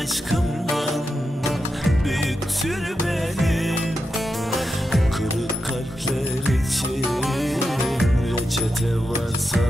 aşkımdan büyüktür benim. Kırık kalpler için reçete varsa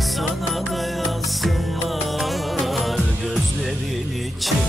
Sana da yazsınlar gözlerin için.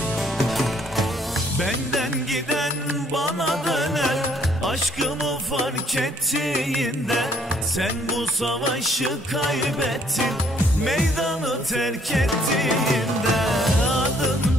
Benden giden bana döner Aşkımı fark ettiğinde Sen bu savaşı kaybettin. Meydanı terk ettiğinde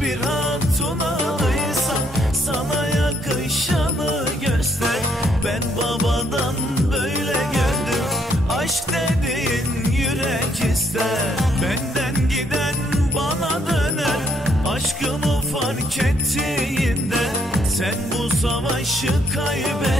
bir hatunaysa Sana yakışanı göster. Ben babadan böyle gördüm Aşk dediğin yürek ister. Benden giden bana döner Aşkımı fark ettiğinde Sen bu savaşı kaybettin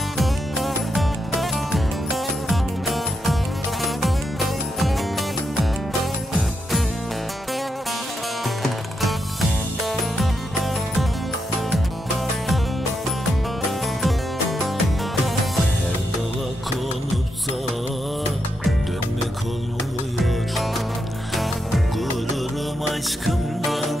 aşkımdan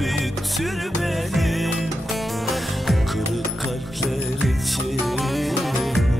büyüktür benim Kırık kalpler için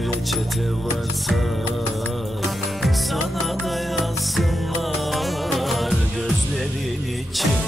reçete varsa Sana da yazsınlar gözlerin için.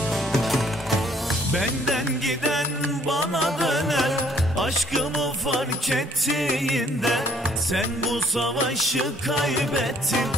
Benden giden bana döner Aşkımı fark ettiğinde Sen bu savaşı kaybettin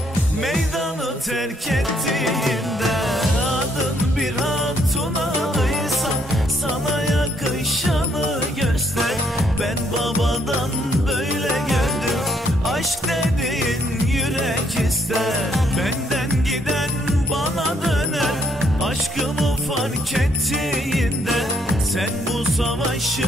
Meydanı terk ettiğinde Adın bir hatunaysa Sana yakışanı göster. Ben babadan böyle gördüm Aşk dediğin yürek ister. Benden giden bana döner Aşkımı fark ettiğinde Sen bu savaşı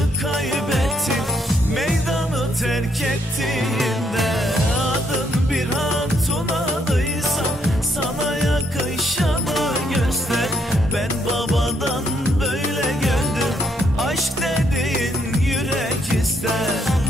kaybettin Meydanı terk ettiğinde Adın bir hatun adıysa Sana yakışanı göster. Ben babadan böyle gördüm Aşk dediğin yürek ister.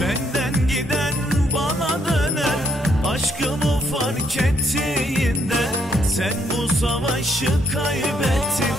Benden giden bana döner Aşkımı fark ettiğinde Sen bu savaşı kaybettin.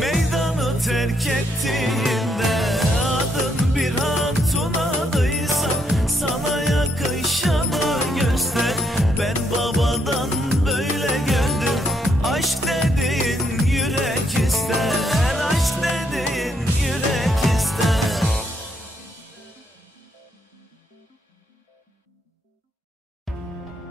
Meydanı terk ettiğinde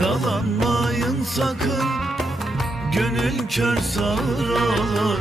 Sevdalanmayın sakın. Gönül kör sağır.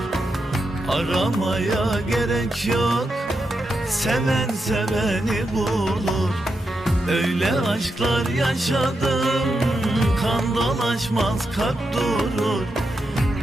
Aramaya gerek yok. Seven seveni bulur. Öyle aşklar yaşadım. Kan dolaşmaz kalp durur.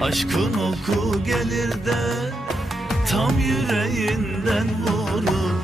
Aşkın oku gelir de Tam yüreğinden vurur.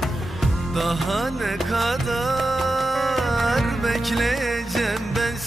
Daha ne kadar bekleyeceğim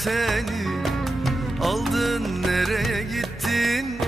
seni Aldın nereye gittin?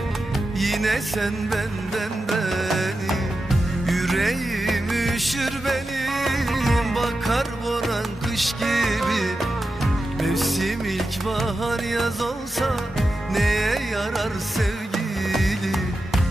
Yine sen benden beni. Yüreğim üşür benim bakar boran kış gibi. Mevsim ilkbahar yaz olsa neye yarar sevgili?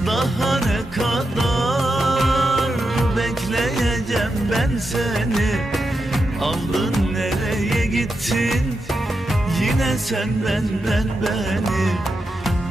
Daha ne kadar bekleyeceğim ben seni? Aldın nereye gittin Yine sen benden beni.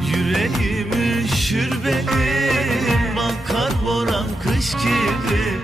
Yüreğim üşür benim. Bakar boran kış gibi.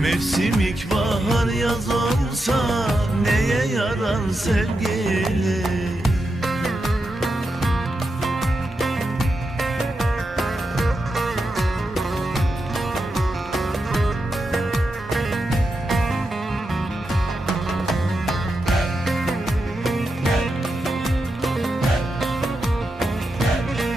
Mevsim ilkbahar yaz olsa Neye yarar sevgili